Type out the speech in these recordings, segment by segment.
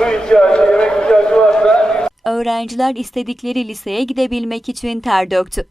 su ihtiyacı, yemek ihtiyacı varsa Öğrenciler istedikleri liseye gidebilmek için ter döktü.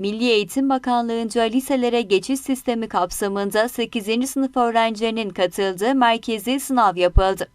Milli Eğitim Bakanlığı'nca liselere geçiş sistemi kapsamında 8. sınıf öğrencilerinin katıldığı merkezi sınav yapıldı.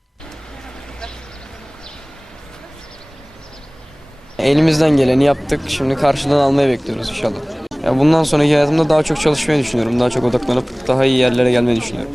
Elimizden geleni yaptık. Şimdi karşılığını almayı bekliyoruz inşallah. Ya bundan sonraki hayatımda daha çok çalışmayı düşünüyorum. Daha çok odaklanıp daha iyi yerlere gelmeyi düşünüyorum.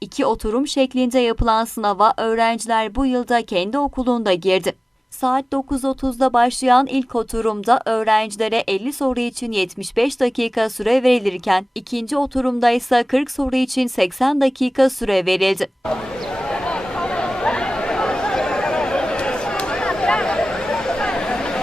İki oturum şeklinde yapılan sınava öğrenciler bu yılda kendi okulunda girdi. Saat 9.30'da başlayan ilk oturumda öğrencilere 50 soru için 75 dakika süre verilirken ikinci oturumda ise 40 soru için 80 dakika süre verildi.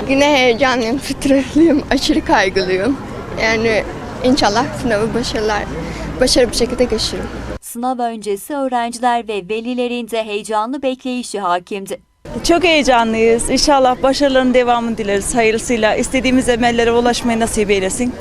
Yine heyecanlıyım, stresliyim, aşırı kaygılıyım. Yani inşallah sınavı başarılar, başarılı bir şekilde geçiririm. Sınav öncesi öğrenciler ve velilerin de heyecanlı bekleyişi hakimdi. Çok heyecanlıyız. İnşallah başarıların devamını dileriz. Hayırlısıyla istediğimiz emellere ulaşmayı nasip eylesin.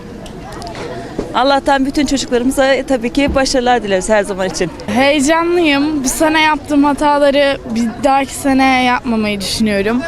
Allah'tan bütün çocuklarımıza tabii ki başarılar dileriz her zaman için. Heyecanlıyım. Bu sene yaptığım hataları bir dahaki sene yapmamayı düşünüyorum.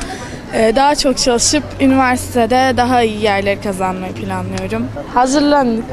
Ee, Daha çok çalışıp üniversitede daha iyi yerler kazanmayı planlıyorum. Hazırlandık.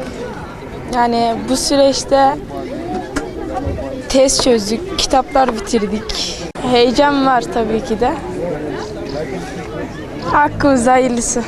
Yani bu süreçte test çözdük, kitaplar bitirdik. Heyecan var tabii ki de. Hakkımızda hayırlısı.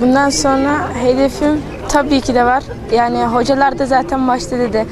Bundan sonra hedefim tabii ki de var. Yani hocalar da zaten başta dedi.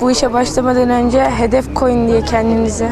Bu işe başlamadan önce hedef koyun diye kendinize.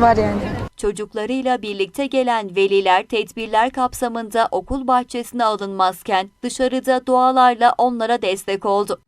Var yani. Çocuklarıyla birlikte gelen veliler tedbirler kapsamında okul bahçesine alınmazken dışarıda dualarla onlara destek oldu.